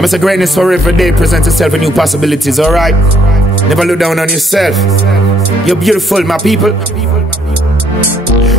I'm a greatness for every day. presents itself with new possibilities, alright? Never look down on yourself. You're beautiful, my people.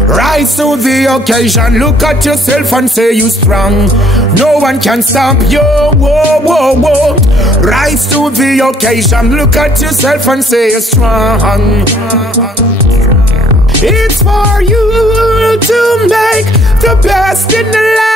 Rise to the occasion, look at yourself and say you're strong. No one can stop you. Whoa, whoa, whoa. Rise to the occasion, look at yourself and say you're strong. It's for you to make the best in the life.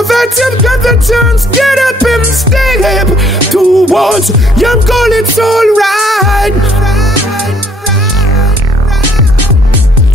Now that you've got the chance, get up and step towards your goal. It's alright.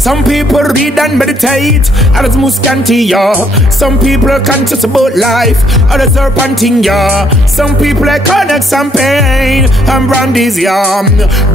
Some people read and meditate, others muscanty, yeah. Some people are conscious about life, others are panting, yeah. Some people are connect some pain and brandies, yeah.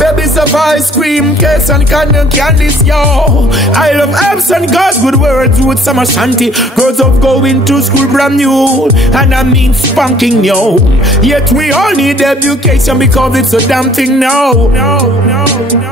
Babies of ice cream, cakes and candy candies, yeah. I love apps and God's good words with some Ashanti. Girls of going to school brand new, and I mean spanking new. Yet we all need education because it's a damn thing now. No, no, no.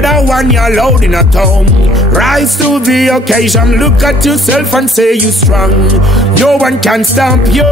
Play that one you're loud in a town. Rise to the occasion. Look at yourself and say you're strong. No one can stop you.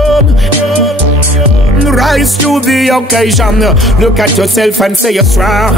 Rise to the occasion. Look at yourself and say you're strong.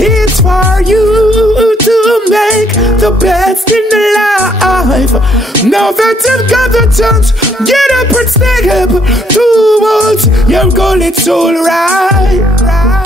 It's for you to make the best in life. Now that you've got the chance, get up and step towards your goal. It's. Right, right.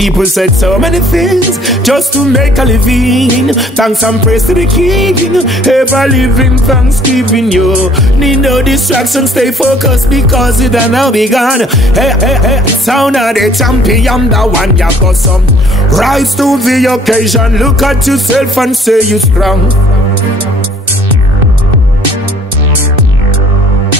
People said so many things just to make a living. Thanks and praise to the King. Ever living thanksgiving, you need no distraction. Stay focused because it done now begun. Hey, hey, hey, sound of the champion, the one you got some. Rise to the occasion. Look at yourself and say you strong.